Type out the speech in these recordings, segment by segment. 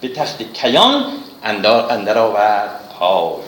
به تخت کیان اندر آورد پای.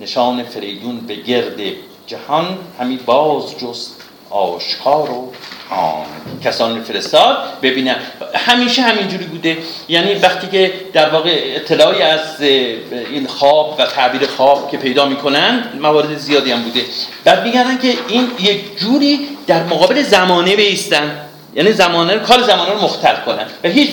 نشان فریدون به گرد جهان همی باز جست آشکار و آن. کسان فرستاد ببینن همیشه همینجوری بوده. یعنی وقتی که در واقع اطلاعی از این خواب و تعبیر خواب که پیدا می‌کنن موارد زیادی هم بوده. بعد میگردن که این یک جوری در مقابل زمانه بیستن. یعنی زمانه کار زمانه رو مختل کنن. و هیچ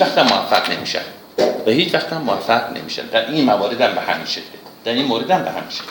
وقت موفق نمیشن. و هیچ وقت هم موفق نمیشن. در این موارد هم به همین شده در این مورد هم به همین شده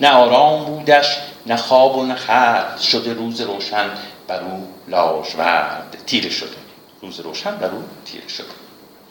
نه آرام بودش نه خواب و نه خرد. شده روز روشن بر او لاژورد تیره شده. روز روشن بر او تیره شده.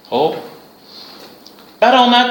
خب؟ برآمد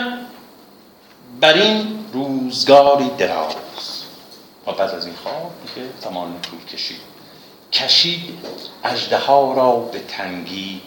بر این روزگاری دراز. و بعد از این خواب دیگه زمان طول کشید. کشید اجده را به تنگی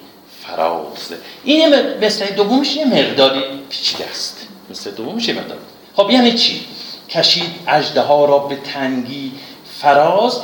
فراز این مثل دومش یه مقداری پیچیده است. مثل دومش یه مقداری خب یعنی چی؟ کشید اجده را به تنگی فراز.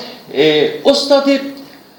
استاد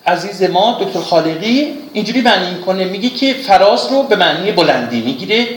عزیز ما دکتر خالقی اینجوری معنی می‌کنه میگه که فراز رو به معنی بلندی می‌گیره.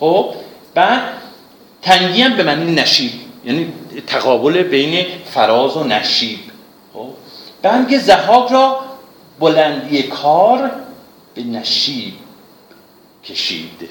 خب بعد تنگی هم به معنی نشیب یعنی تقابل بین فراز و نشیب. خب بعد میگه را بلندی کار به نشیب کشید.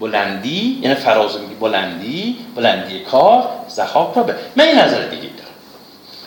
بلندی یعنی فراز میگه بلندی بلندی کار زهاک را به. من این نظر دیگه دارم.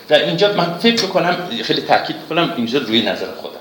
و اینجا من فکر کنم خیلی تاکید کنم اینجا روی نظر خودم.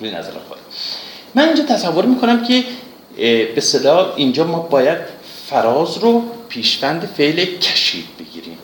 روی نظر خودم. من اینجا تصور می‌کنم که به صدا اینجا ما باید فراز رو پیشوند فعل کشید بگیریم.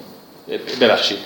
ببخشید.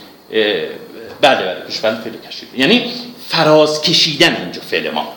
بله بله پیشوند فعل کشید. یعنی فراز کشیدن اینجا فعل ما.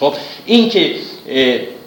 خب این که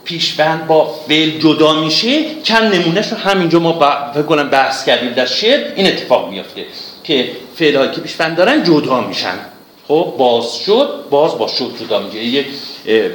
پیشوند با فعل جدا میشه چند نمونهش رو همینجا ما فکر بحث کردیم در شعر این اتفاق میافته که فعل که پیشوند دارن جدا میشن. خب باز شد باز با شد جدا میشه. یک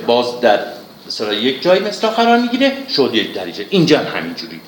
باز در مثلا یک جای مثلا قرار می‌گیره شد یک دریجه اینجا هم همینجوری.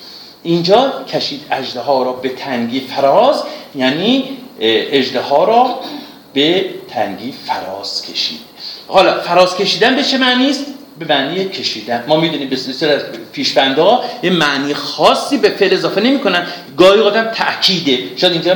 اینجا کشید اجده ها را به تنگی فراز یعنی اجده ها را به تنگی فراز کشید. حالا فراز کشیدن به چه معنی است؟ به معنی کشیدن. ما می‌دونیم بسیار از پیشبنده یه معنی خاصی به فعل اضافه نمی‌کنن. گاهی قدم تاکیده شاید اینجا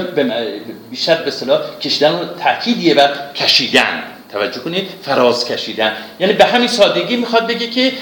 بیشتر به اصطلاح کشیدن رو تاکیدیه و کشیدن. توجه کنید. فراز کشیدن. یعنی به همین سادگی می‌خواد بگه که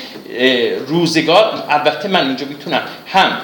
روزگار البته من اینجا می‌تونم هم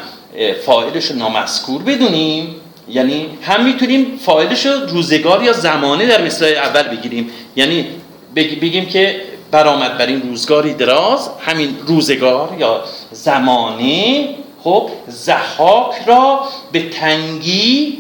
فاعلش رو نامذکور بدونیم. یعنی هم می‌تونیم فاعلش رو روزگار یا زمانه در مثال اول بگیریم. یعنی بگیم که برآمد بر این روزگاری دراز همین روزگار یا زمانه خب زحاک را به تنگی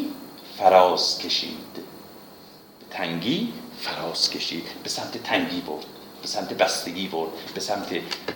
فراز کشید. به تنگی فراز کشید. به سمت تنگی برد به سمت بستگی برد به سمت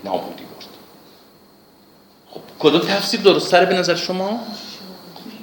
نابودی برد. خب کدوم تفسیر درست به نظر شما؟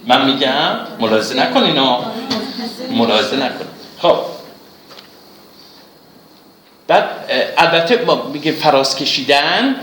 من میگم ملاحظه نکنین ملاحظه. نکنین خب بعد البته ما میگه فراز کشیدن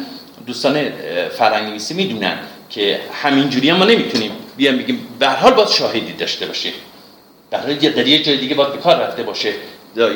دوستان فرنگی می‌دونن که همینجوری هم ما نمی‌تونیم بیام بگیم به حال باید شاهدی داشته باشه. در حال در یه جای دیگه باید به کار رفته باشه. یا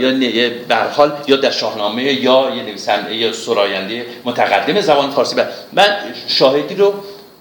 به حال یا در شاهنامه یا یه نویسنده یا سراینده متقدم زبان فارسی. من شاهدی رو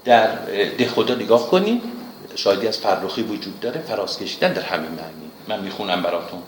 در ده خدا نگاه کنیم. شاهدی از فرخی وجود داره فراز کشیدن در همین معنی. من می‌خونم براتون.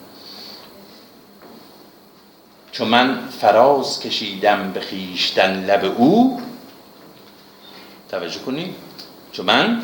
چون من فراز کشیدم به خیشتن لب او. توجه کنید چون من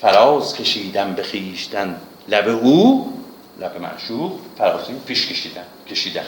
فراز کشیدم به خیشتن لب او. لب معشوق. فرازی پیش کشیدن. کشیدن.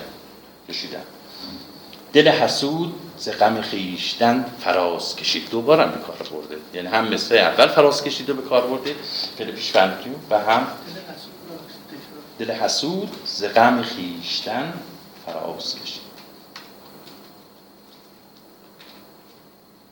کشیدن. دل حسود ز غم خیشتن فراز کشید. دوباره به کار برده. یعنی هم مثل اول فراز کشید و به کار برده. فعل پیش و هم دل حسود. ز غم خیشتن فراز کشید.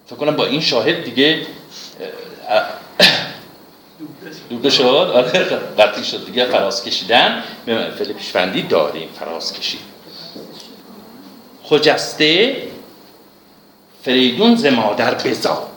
فکر کنم با این شاهد دیگه دوبله شد؟ آره قطعی شد دیگه فراز کشیدن. به فعل پیشفندی داریم فراز کشید. خجسته فریدون ز مادر بزاد.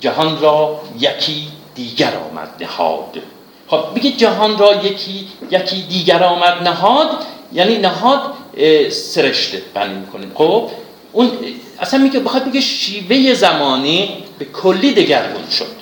جهان را یکی دیگر آمد نهاد. خب بگید جهان را یکی یکی دیگر آمد نهاد یعنی نهاد سرشته بنی می‌کنیم خب اون اصلا میگه بخواد میگه شیوه زمانی به کلی دگرگون شد.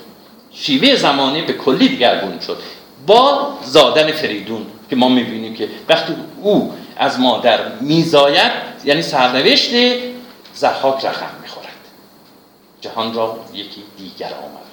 شیوه زمانی به کلی دگرگون شد. با زادن فریدون که ما می‌بینیم که وقتی او از مادر میزاید یعنی سرنوشت زحاک رقم می‌خورد. جهان را یکی دیگر آمد.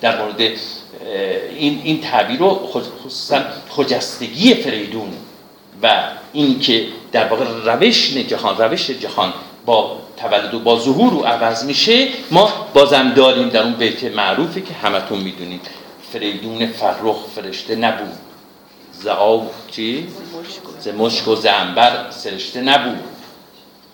در مورد این, این تعبیر رو خصوصا خجستگی فریدون و اینکه در واقع روش جهان روش جهان با تولد و با ظهور و عوض میشه ما بازم داریم در اون بیت معروفی که همتون می‌دونید فریدون فرخ فرشته نبود. زعاب چی؟ ز مشک و زنبر سرشته نبود.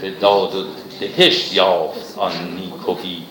به داد و دهش یافت آن نیکوی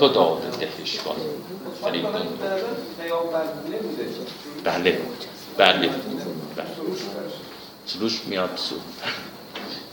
تو داد و دهش کن بله بله سروش میاد سو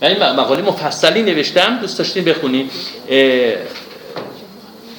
من این مقاله مفصلی نوشتم دوست داشتین بخونیم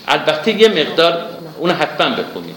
البته یه مقدار اون حتما بخونیم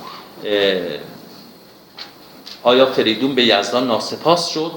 آیا فریدون به یزدان ناسپاس شد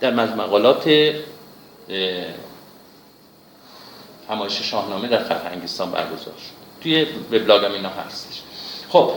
در مقالات همایش شاهنامه در فرهنگستان برگزار شد توی وبلاگم اینا هستش. خب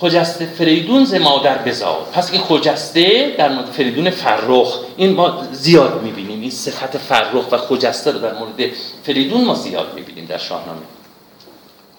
خجسته فریدون ز مادر بزاد پس این خجسته در مورد فریدون فرخ. این ما زیاد می‌بینیم. این صفت فرخ و خجسته رو در مورد فریدون ما زیاد می‌بینیم در شاهنامه.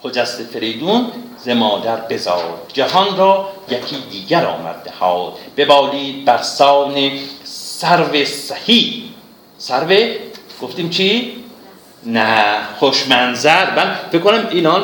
خجسته فریدون ز مادر بزاد جهان را یکی دیگر آمد دهاد. ببالید بر سان سرو سهی سرو؟ گفتیم چی؟ نه خوشمنظر. من فکر کنم اینا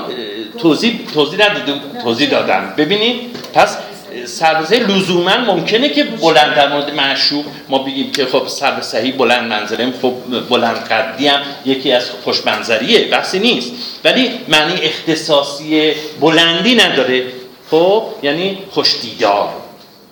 توضیح توضیح نداده توضیح دادم. ببینید پس سربازه لزوما ممکنه که بلند در مورد معشوق ما بگیم که خب سر صحیح بلند منظره خب بلند قدی هم یکی از خوشمنظریه بحثی نیست. ولی معنی اختصاصی بلندی نداره. خب یعنی خوشدیدار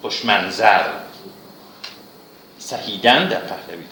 خوشمنظر. سهیدن در پهلوی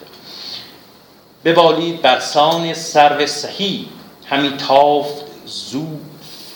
ببالید بر سان سرو سهی همی تافت زو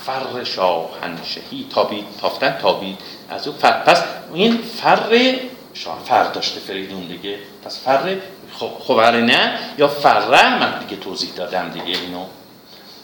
فر شاهنشهی. تابید تافتن تابید از او. فر پس این فر شاه فر داشته فریدون دیگه. پس فر خوبره نه یا فره من دیگه توضیح دادم دیگه اینو.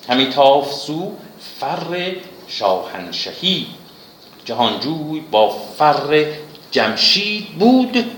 همی تافت سو فر شاهنشهی. جهانجوی با فر جمشید بود.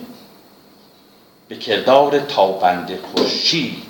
به کردار تابند خورشید.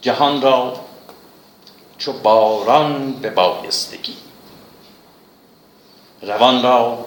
جهان را چو باران به بایستگی. روان را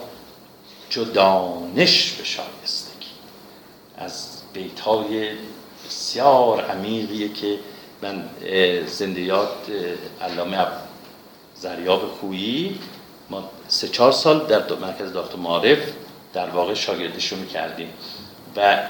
چو دانش به شایستگی. از بیتای بسیار عمیقیه که من زندیات علامه زریاب خویی. ما سه چهار سال در مرکز دکتر معارف در واقع شاگردشو می‌کردیم و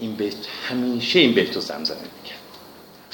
این بیت همیشه این بیت رو زمزمه می‌کرد.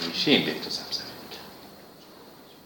همیشه این بیت رو زمزمه می‌کرد.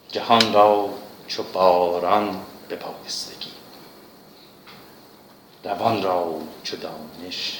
جهان را چو باران به پاکستگی روان را چو دانش.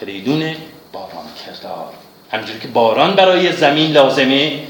فریدون باران کردار. همینجور که باران برای زمین لازمه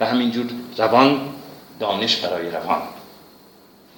و همینجور روان دانش برای روان.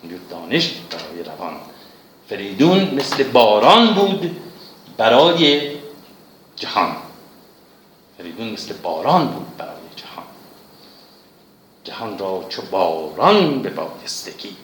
اینجور دانش برای روان. فریدون مثل باران بود برای جهان. فریدون مثل باران بود برای جهان. جهان را چو باران به بایستگی.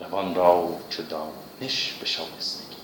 روان را چو دانش به شایستگی.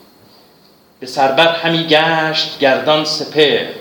به سربر همی گشت گردان سپر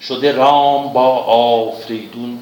شده رام با آفریدون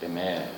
به مهر.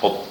خب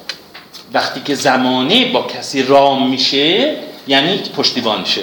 وقتی که زمانه با کسی رام میشه یعنی پشتیبانشه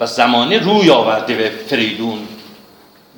و زمانه روی آورده به فریدون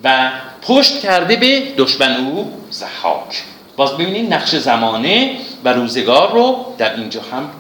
و پشت کرده به دشمن او زحاک باز ببینید نقش زمانه و روزگار رو در اینجا هم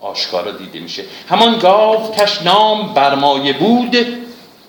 آشکارا دیده میشه. همان گاو کش نام برمایه بود.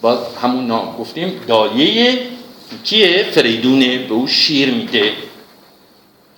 با همون نام گفتیم دایه کیه فریدونه به او شیر میده.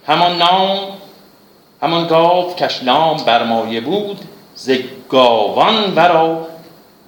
همان نام همان گاو کش نام برمایه بود ز گاوان برا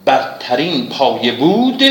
برترین پایه بود.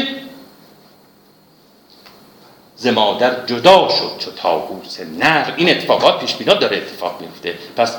ز مادر جدا شد چو تاووس نر این اتفاقات پیش بینا داره اتفاق میفته. پس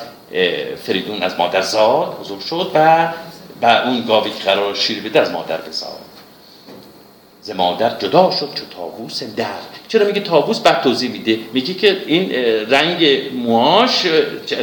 فریدون از مادر زاد حضور شد و و اون گاوی که قرار شیر بده از مادر بزاد. ز مادر جدا شد چو تابوس در. چرا میگه تابوس بعد توضیح میده؟ میگه که این رنگ موهاش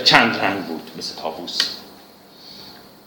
چند رنگ بود مثل تابوس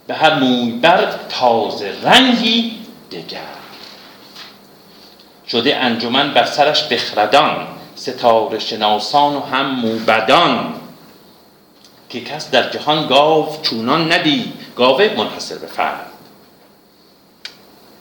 به هر موی بر تازه رنگی دگر. شده انجمن بر سرش بخردان ستاره شناسان و هم موبدان. که کس در جهان گاو چونان ندید گاوه منحصر به فرد.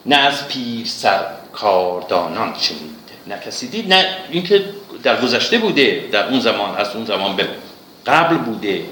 نه از پیر سر کاردانان شنید. نه کسی دید نه اینکه در گذشته بوده در اون زمان از اون زمان به قبل بوده.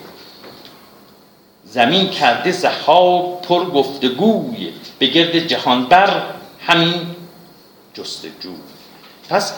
زمین کرده زها پر گفتگوی به گرد جهان بر همین جستجو. پس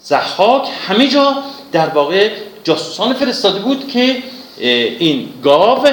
زحاک همه جا در واقع جاسوسان فرستاده بود که این گاو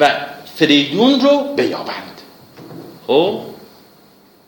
و فریدون رو بیابند. خب؟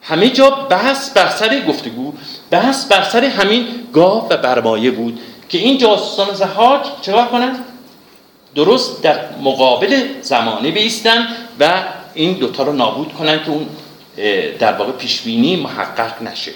همه جا بحث بر سر گفتگو بحث بر سر همین گاو و برمایه بود که این جاسوسان زحاک چکار کنند؟ درست در مقابل زمانه بیستن و این دوتا رو نابود کنن که اون در واقع پیشبینی محقق نشه.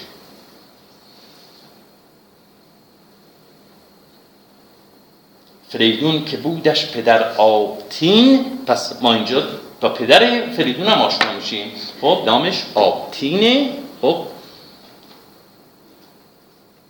فریدون که بودش پدر آبتین پس ما اینجا با پدر فریدون هم آشنا میشیم. خب نامش آبتینه. خب.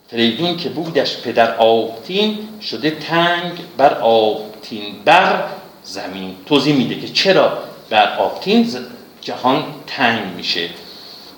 فریدون که بودش پدر آبتین شده تنگ بر آبتین بر زمین. توضیح میده که چرا بر آبتین جهان تنگ میشه.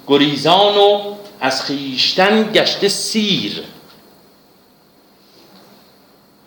گریزان و از خیشتن گشته سیر.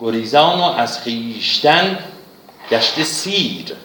گریزان و از خیشتن گشته سیر.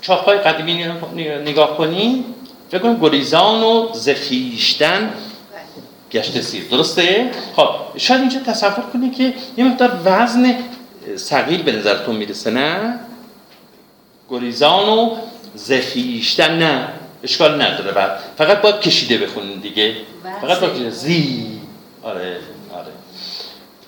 چاپای قدیمی نگاه کنین. فکر کنیم گریزان و زخیشتن گشته سیر. درسته؟ خب شاید اینجا تصور کنید که یه مقدار وزن سقیل به نظرتون می‌رسه نه؟ گریزان و زخیشتن نه. اشکال نداره. بعد فقط باید کشیده بخونین دیگه. فقط باید زی. آره آره.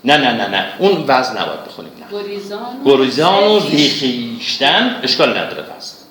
نه نه نه نه. اون وزن نباید بخونیم نه. گریزان گریزان و زیخیشتن اشکال نداره وزن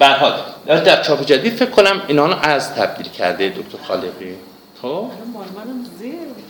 برحال در چاپ جدید فکر کنم اینا رو از تبدیل کرده دکتر خالقی. خب؟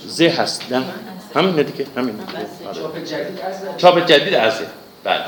زی هست نه؟ همین دیگه همین چاپ جدید ازه بعد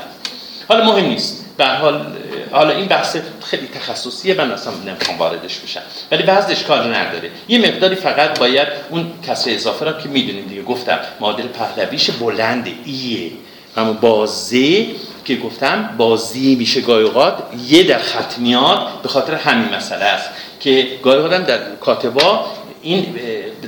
حالا مهم نیست. به حال حالا این بحث خیلی تخصصیه من اصلا نمی‌خوام واردش بشم. ولی بعض اشکال نداره. یه مقداری فقط باید اون کسر اضافه را که می‌دونیم دیگه گفتم معادل پهلویش بلند ایه. همون بازه که گفتم بازی میشه گاهی اوقات یه در خط میاد به خاطر همین مسئله است که گاهی اوقات در کاتبا این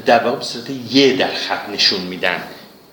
در واقع به صورت یه در خط نشون میدن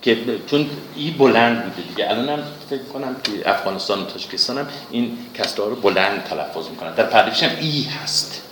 که چون ای بلند بوده دیگه. الان هم فکر کنم که افغانستان و تاجیکستان هم این کسرها رو بلند تلفظ می‌کنن. در پردیش هم ای هست.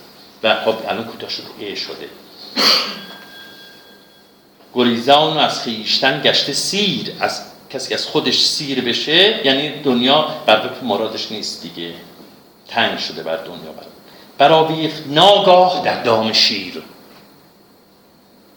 و خب الان کوتاه شده ای شده. گریزان از خیشتن گشته سیر. از کسی از خودش سیر بشه یعنی دنیا بر مرادش نیست دیگه. تنگ شده بر دنیا بر برآویخت ناگاه در دام شیر.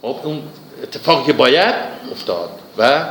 خب اون اتفاقی که باید افتاد و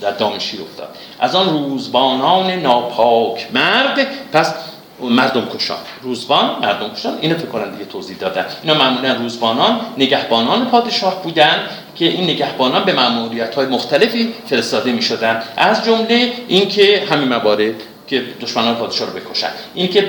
در دام شیر افتاد. از آن روزبانان ناپاک مرد پس مردم کشان. روزبان مردم کشان. اینو فکر کنن دیگه توضیح دادن. اینا معمولا روزبانان نگهبانان پادشاه بودن. که این نگهبانان به مأموریت های مختلفی فرستاده می شدن از جمله اینکه همین موارد که دشمنان پادشاه رو بکشن. این که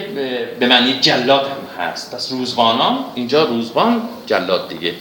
به معنی جلاد هم هست. پس روزبانان اینجا روزبان جلاد دیگه.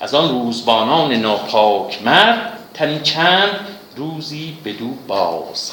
از آن روزبانان ناپاک مرد تنی چند روزی بدو باز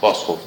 باز خوب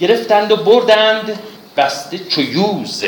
گرفتند و بردند بسته چویوز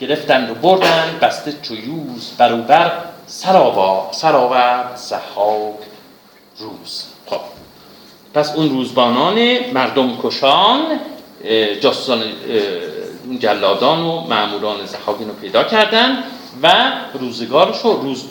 گرفتند و بردند بسته چویوز بروبر سراورد زحاک روز. خب پس اون روزبانان مردم کشان جاسوسان جلادان و معموران زحاک رو پیدا کردن و روزگارشون روز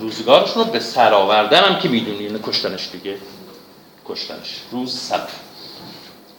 روزگارشون رو به سر آوردن هم که می‌دونی اینو کشتنش دیگه. کشتنش. روز سر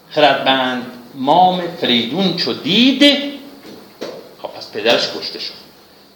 خردمند مام فریدون چو دید پدرش کشته شد.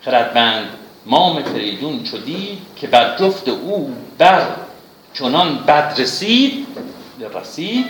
خردمند مام فریدون چو دید که بر جفت او بر چنان بد رسید رسید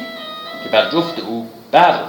که بر جفت او بر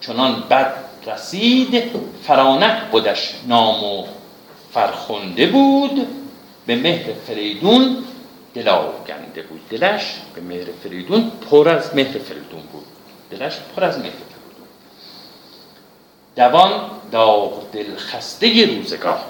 چنان بد رسید فرانک بودش نام و فرخنده بود به مهر فریدون دلا گنده بود. دلش به مهر فریدون پر از مهر فریدون بود. دلش پر از مهر فریدون. دوان دل خسته روزگار.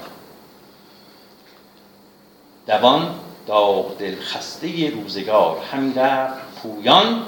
دوان داغ دل خسته روزگار همی رفت پویان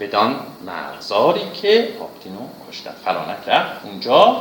بدان مرغزاری که آبتینو کشتن فرانک رفت اونجا.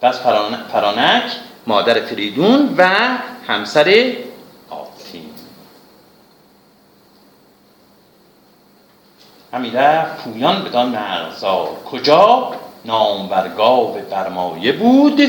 پس فرانک مادر فریدون و همسر آبتین. همیده پویان بدان مرغزار. کجا؟ نامورگاو برمایه بود.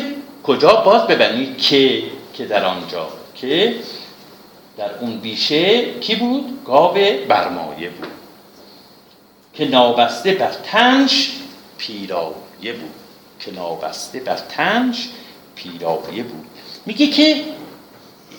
کجا باز ببینید که که در آنجا. که در اون بیشه کی بود؟ گاو برمایه بود. که نابسته بر تنش پیرایه بود. که نابسته بر تنش پیرایه بود. میگه که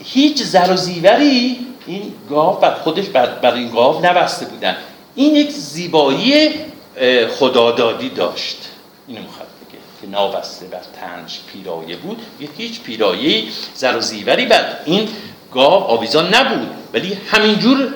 هیچ زر و زیوری این گاو بر خودش بر, بر این گاو نبسته بودن. این یک زیبایی خدادادی داشت. اینو می‌خواد بگه که نابسته بر تنش پیرایه بود. هیچ پیرایه زر و زیوری بر این گاو آویزان نبود ولی همینجور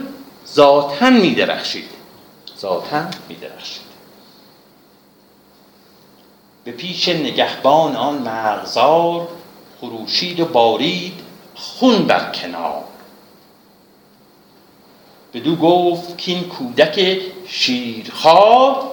ذاتا میدرخشید. ذاتا میدرخشید. به پیش نگهبان آن مرغزار خروشید و بارید خون بر کنار. بدو گفت که این کودک شیرخوار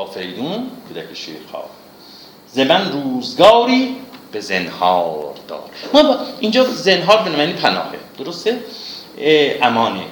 آفریدون کودک شیرخوار زمن روزگاری به زنهار دار. ما اینجا زنهار به معنی پناهه. درسته؟ امانه.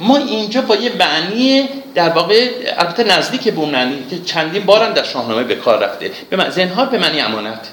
ما اینجا با یه معنی در واقع البته نزدیک به معنی که چندین بارم در شاهنامه به کار رفته. به زنهار به معنی امانت.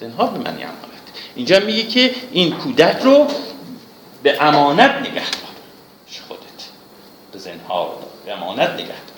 زنهار به معنی امانت. اینجا میگه که این کودک رو به امانت نگه دار. خودت. به زنهار به امانت نگه دار.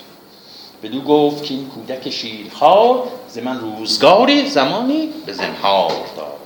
بدو گفت که این کودک شیرخوار ز من روزگاری زمانی به زنهار دار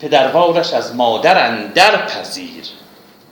پدروارش از مادر اندر پذیر.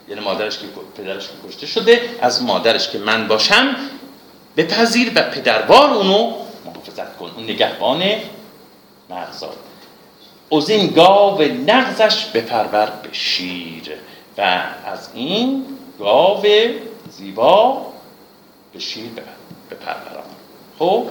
یعنی مادرش که پدرش که کشته شده از مادرش که من باشم بپذیر و پدروار اونو محافظت کن. اون نگهبان مغزاد از این گاو نغزش بپرور به شیر و از این گاو زیبا به شیر بپروران خب؟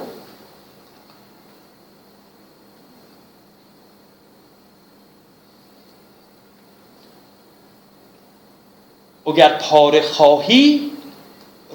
اگر پاره خواهی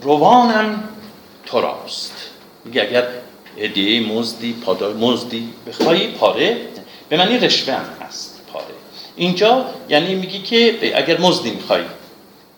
روانم تو راست. میگه اگر هدیه مزدی پاداش مزدی بخوای پاره به معنی رشوه هم هست پاره. اینجا یعنی میگی که اگر مزدی می‌خوای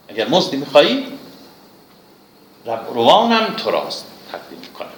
اگر مزدی می‌خوای روانم تو راست. تقدیم کنم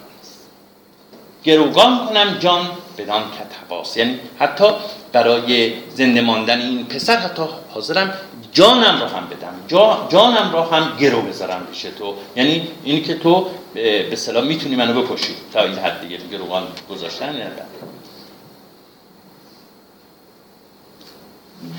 گروگان کنم جان بدان کتواس یعنی حتی برای زنده ماندن این پسر حتی حاضرم جانم را هم بدم. جانم را هم گرو بذارم پیش تو. یعنی اینی که تو به سلام می‌تونی منو بکشی تا این حد دیگه گروگان گذاشتن یا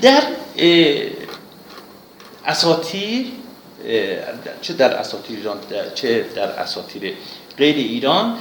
در اساتیر چه در اساتیر چه در اساتیر غیر ایران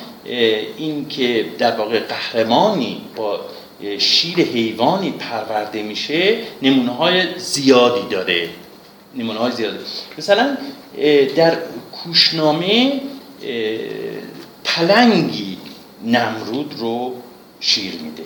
این که در واقع قهرمانی با شیر حیوانی پرورده میشه نمونه های زیادی داره. نمونه های زیادی. مثلا در کوشنامه پلنگی نمرود رو شیر میده.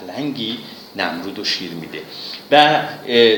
پلنگی نمرود رو شیر میده. و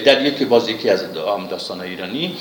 در یکی باز یکی از داستان ایرانی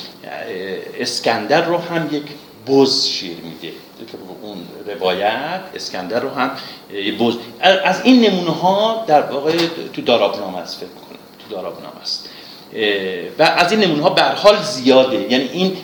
اسکندر رو هم یک بز شیر میده. که اون روایت اسکندر رو هم بز از این نمونه ها در واقع تو دارابنامه است فکر کنم تو دارابنامه است. و از این نمونه ها به حال زیاده. یعنی این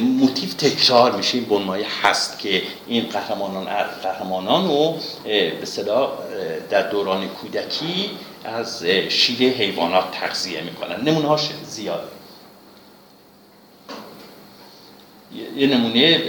موتیف تکرار میشه این بنمایه هست که این قهرمانان قهرمانان رو به صدا در دوران کودکی از شیر حیوانات تغذیه می‌کنن. نمونه هاش زیاده. یه نمونه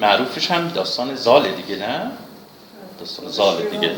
معروفش هم داستان زال دیگه نه؟ داستان زال دیگه.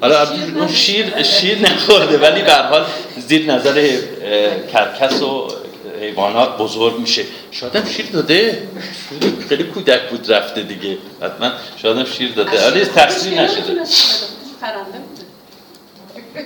حالا اون شیر شیر نخورده ولی به حال زیر نظر کرکس و حیوانات بزرگ میشه. شادم شیر داده. خیلی کودک بود رفته دیگه. حتما شادم شیر داده. ولی تفسیر نشده.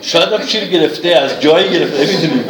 شاید شیر گرفته از جایی گرفته می‌دونیم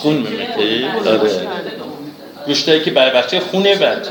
خون میمکی آره. گوشتایی که برای بچه خونه بچه.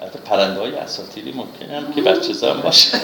البته پرنده های اساتیری ممکنه هم که بچه زن باشه.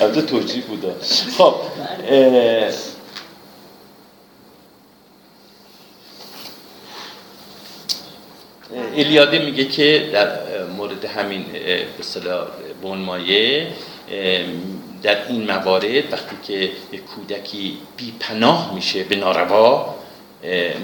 البته توجیه بوده. خب الیاده میگه که در مورد همین به اصطلاح بنمایه در این موارد وقتی که یک کودکی بی پناه میشه به ناروا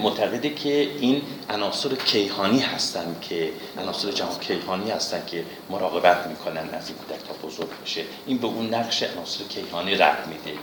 معتقده که این عناصر کیهانی هستن که عناصر جهان کیهانی هستن که مراقبت می‌کنن از این کودک تا بزرگ بشه. این به اون نقش عناصر کیهانی رد میده.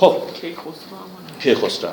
خب. کی خسرو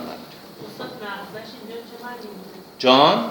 جان؟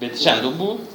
بیت چندون بود؟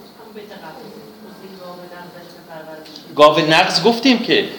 گاو نقص گفتیم که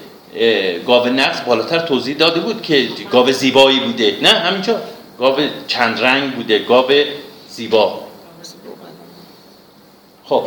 گاو نقص بالاتر توضیح داده بود که گاو زیبایی بوده. نه همینجا. گاو چند رنگ بوده. گاو زیبا. خب.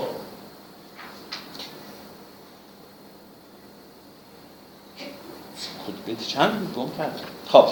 چند؟ بود کرد. خب.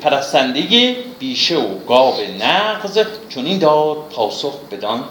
پرستنده بیشه و گاو نغز چون این داد پاسخ بدان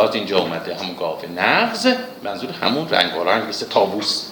باز اینجا اومده همون گاو نغز منظور همون رنگ رنگ مثل تابوس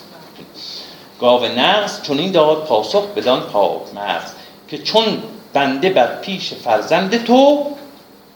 گاو نغز چون این داد پاسخ بدان پاک مغز که چون بنده بر پیش فرزند تو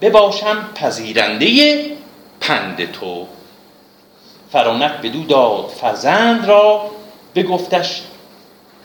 بباشم پذیرنده پند تو. فرانک بدو داد فرزند را بگفتش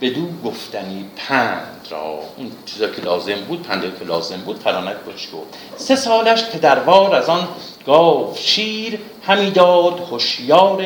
بدو گفتنی پند. را اون چیزا که لازم بود پنده که لازم بود فرانک بهش گفت. سه سالش پدروار از آن گاو شیر همی داد هوشیار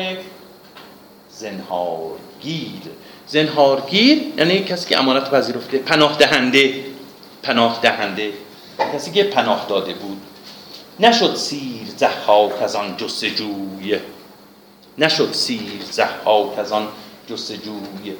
زنهارگیر. زنهارگیر یعنی کسی که امانت پذیرفته پناه دهنده. پناه دهنده. کسی که پناه داده بود. نشد سیر زحاک از آن جستجوی. نشد سیر زحاک از آن جستجوی.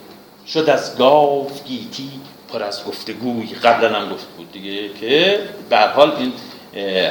شد از گاو گیتی پر از گفتگوی قبلا هم گفت بود دیگه که به حال این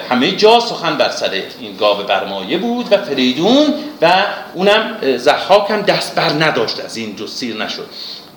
همه جا سخن بر سر این گاو برمایه بود و فریدون و اونم زحاک هم دست بر نداشت از این جسیر نشد.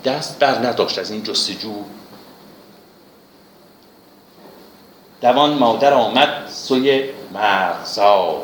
دست بر نداشت از این جستجو. دوان مادر آمد سوی مرزار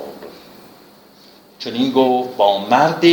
چون این گفت با مرد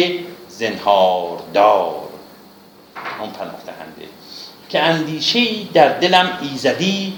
زنهاردار. اون پناه دهنده که اندیشه در دلم ایزدی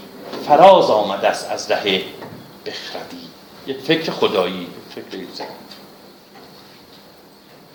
فراز آمده است از ره بخردی. یک فکر خدایی فکر ایزدی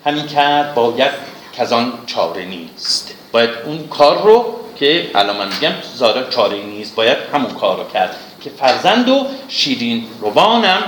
همین کرد باید که چاره نیست. باید اون کار رو که الان من میگم زاره چاره نیست باید همون کار رو کرد که فرزند و شیرین روانم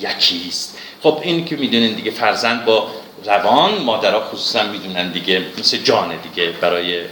یکیست خب این که می‌دونین دیگه فرزند با روان مادرها خصوصا می‌دونن دیگه مثل جانه دیگه برای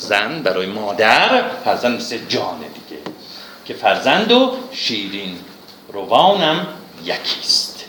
زن برای مادر فرزند مثل جانه دیگه که فرزند و شیرین روانم یکیست.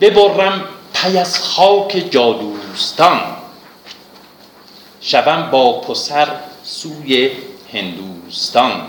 ببرم پی از خاک جادوستان شوم با پسر سوی هندوستان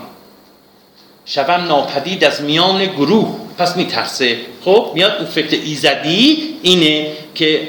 شوم ناپدید از میان گروه. پس میترسه. خب میاد اون فکر ایزدی اینه که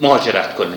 مهاجرت کنه.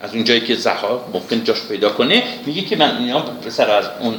از اون جایی که زها ممکن جاش پیدا کنه میگه که من اینا پسر از اون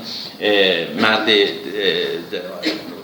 مرد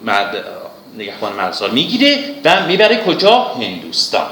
مرد نگهبان مرزا می‌گیره و می‌بره کجا؟ هندوستان.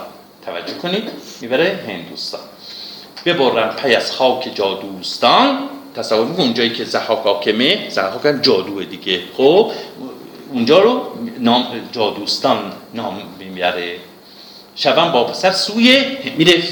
توجه کنید می‌بره هندوستان. ببرن پی از خاک جادوستان. تصور می‌کنم اونجایی که زحاک حاکمه زحاک هم جادوه دیگه. خب اونجا رو نام جادوستان نام می‌بره. شبم با پسر سوی میره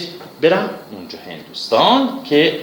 برم اونجا هندوستان که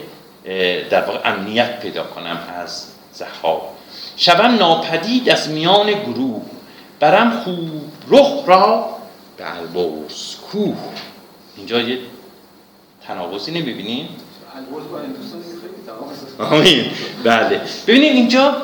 در واقع امنیت پیدا کنم از زحاک شبم ناپدید از میان گروه. برم خوب رخ را به البرز کوه. اینجا یه تناقضی نمی‌بینین؟ آمین. بله. ببینید اینجا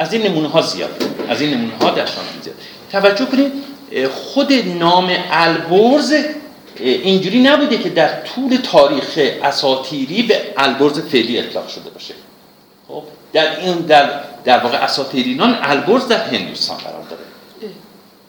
از این نمونه ها زیاد. از این نمونه ها در شان زیاد. توجه کنید خود نام البرز اینجوری نبوده که در طول تاریخ اساتیری به البرز فعلی اطلاق شده باشه. خب در این در در واقع اساطیرینان البرز در هندوستان قرار داره.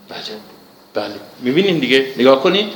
بله. بله. می‌بینین دیگه. نگاه کنین.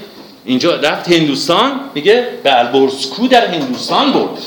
اینجا رفت هندوستان میگه به البرزکو در هندوستان برد.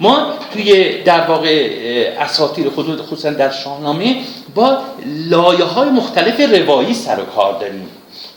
ما توی در واقع اساطیر خود خصوصا در شاهنامه با لایه های مختلف روایی سر و کار داریم.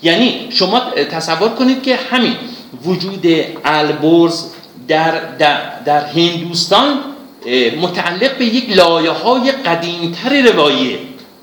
یعنی شما تصور کنید که همین وجود البرز در, در, در هندوستان متعلق به یک لایه های قدیمتر رواییه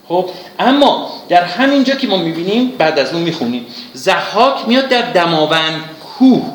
خب اما در همینجا که ما می‌بینیم بعد از اون می‌خونیم زحاک میاد در دماوند کوه.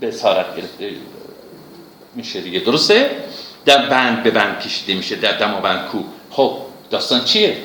به سارت گرفته میشه دیگه. درسته؟ در بند به بند کشیده میشه در دماوند کوه خب داستان چیه؟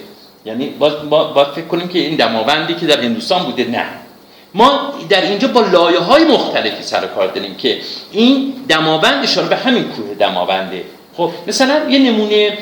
یعنی باید, فکر کنیم که این دماوندی که در هندوستان بوده نه. ما در اینجا با لایه های مختلفی سر کار داریم که این دماوند اشاره به همین کوه دماونده. خب مثلا یه نمونه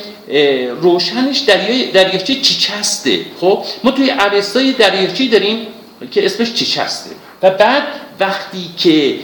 روشنش دریای دریاچه چیچسته. خب ما توی اوستای دریاچه داریم که اسمش چیچسته. و بعد وقتی که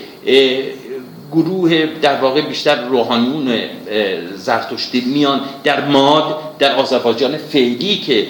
گروه در واقع بیشتر روحانیون زرتشتی میان در ماد در آذربایجان فعلی که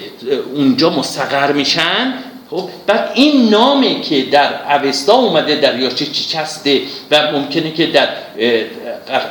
اونجا مستقر میشن. خب بعد این نامی که در اوستا اومده در یاچه چیچسته و ممکنه که در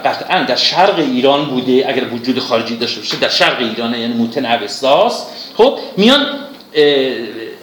قطعا در شرق ایران بوده اگر وجود خارجی داشته باشه در شرق ایران یعنی موتن اوستاست خب میان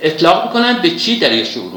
اطلاق می‌کنن به چی در ارومیه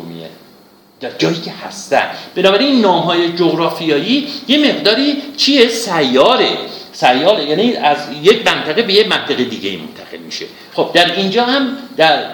در جایی که هستن. بنابراین این نام های جغرافیایی یه مقداری چیه؟ سیاره. سیاره یعنی از یک منطقه به یک منطقه دیگه منتقل میشه. خب در اینجا هم در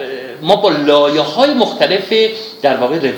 ما با لایه های مختلف در واقع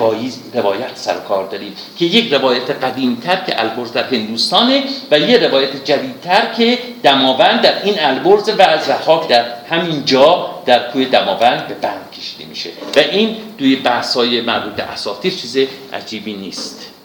روایت سرکار داریم که یک روایت قدیمتر که البرز در هندوستانه و یک روایت جدیدتر که دماوند در این البرز و از رحاک در همین جا در کوی دماوند به بند کشیده میشه. و این توی بحث های مربوط به اساطیر چیز عجیبی نیست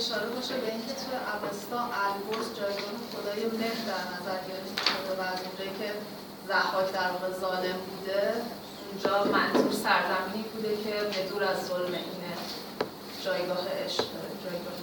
اشاره باشه به اینکه توی اوستا البرز جایگاه خدای مهر در نظر گرفته شده و از اونجایی که زحاک در واقع ظالم بوده. اونجا منظور سرزمینی بوده که بدور از ظلم اینه جایگاه عشق جایگاه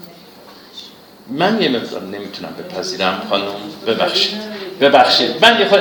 من یه مقدار نمی‌تونم بپذیرم خانم ببخشید. ببخشید. من یه خود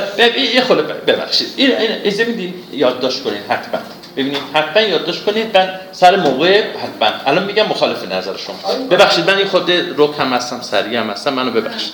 یه خود ببخشید. این ایزه میدین؟ یادداشت کنین حتما. ببینید حتما یادداشت کنید من سر موقع حتما. الان میگم مخالف نظر شما. ببخشید من این خود روک هم هستم سریع هم هستم. منو ببخشید.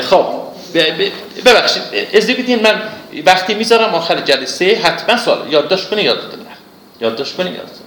خب. ببخشید از بدین من وقتی می‌ذارم آخر جلسه حتما سوال یادداشت کنید یادتون نه یادداشت کنید یادتون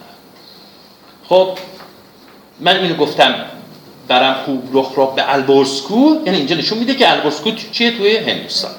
خب من اینو گفتم برم خوب رخ را به البرسکو یعنی اینجا نشون میده که البرسکو چیه توی هندوستان.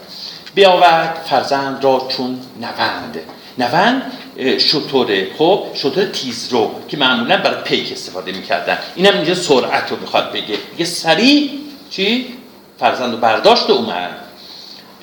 بیاورد فرزند را چون نوند. نوند شطوره خب شطور تیزرو که معمولا برای پیک استفاده می‌کردن. اینم اینجا سرعت رو می‌خواد بگه. یه سریع چی؟ فرزند برداشت اومد.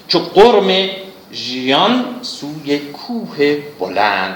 چو قرم ژیان سوی کوه بلند.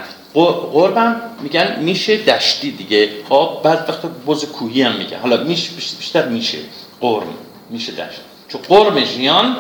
قربم میگن میشه دشتی دیگه. خب بعد وقت بز کوهی هم میگن. حالا میشه بیشتر میشه قرم میشه دشت. چو قرم ژیان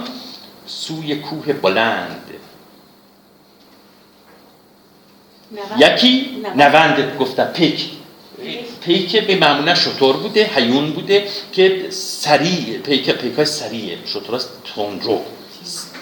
سوی کوه بلند. یکی نوند. گفتن پیک پیک به معمولا شطور بوده حیون بوده که سریع پیک پیک های سریعه شطور تندرو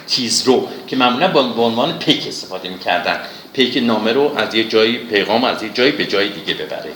تیزرو که معمولا با عنوان پیک استفاده می‌کردن. پیک نامه رو از یه جایی پیغام از یه جایی به جای دیگه ببره.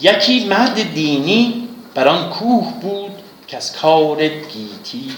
یکی مرد دینی بر آن کوه بود که از کار گیتی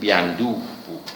بیاندوه بود.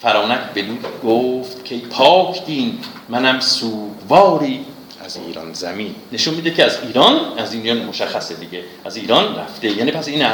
فرانک به گفت که پاک دین منم سوگواری از ایران زمین. نشون میده که از ایران از ایران مشخصه دیگه. از ایران رفته. یعنی پس این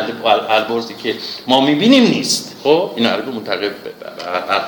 البرزی که ما می‌بینیم نیست. خب؟ این البرز منتقل به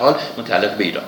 حال متعلق به ایران.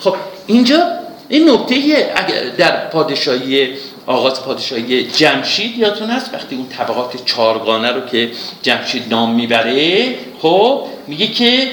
خب اینجا این نکته در پادشاهی آغاز پادشاهی جمشید یادتون هست؟ وقتی اون طبقات چارگانه رو که جمشید نام می‌بره خب میگه که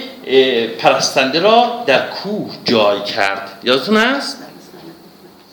پرستنده را در کوه جای کرد. یادتون هست؟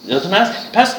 یادتون هست؟ پس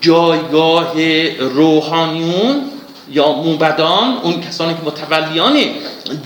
جایگاه روحانیون یا موبدان اون کسانی که متولیان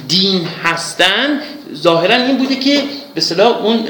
دین هستن ظاهرا این بوده که به صلاح اون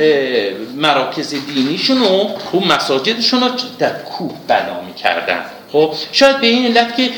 مراکز دینیشون و اون مساجدشون رو در کوه بنا می‌کردن. خب شاید به این علت که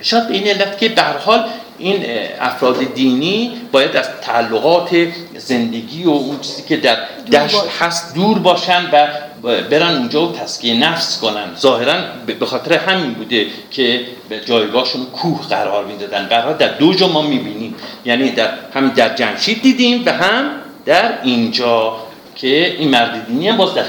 شاید به این علت که به حال این افراد دینی باید از تعلقات زندگی و اون چیزی که در دشت هست دور باشن و برن اونجا و تسکیه نفس کنن. ظاهرا به خاطر همین بوده که به جایگاهشون کوه قرار می‌دادن. قرار در دو جا ما می‌بینیم. یعنی در همین در جمشید دیدیم و هم در اینجا که این مرد دینی هم باز در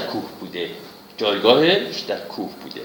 کوه بوده. جایگاهش در کوه بوده.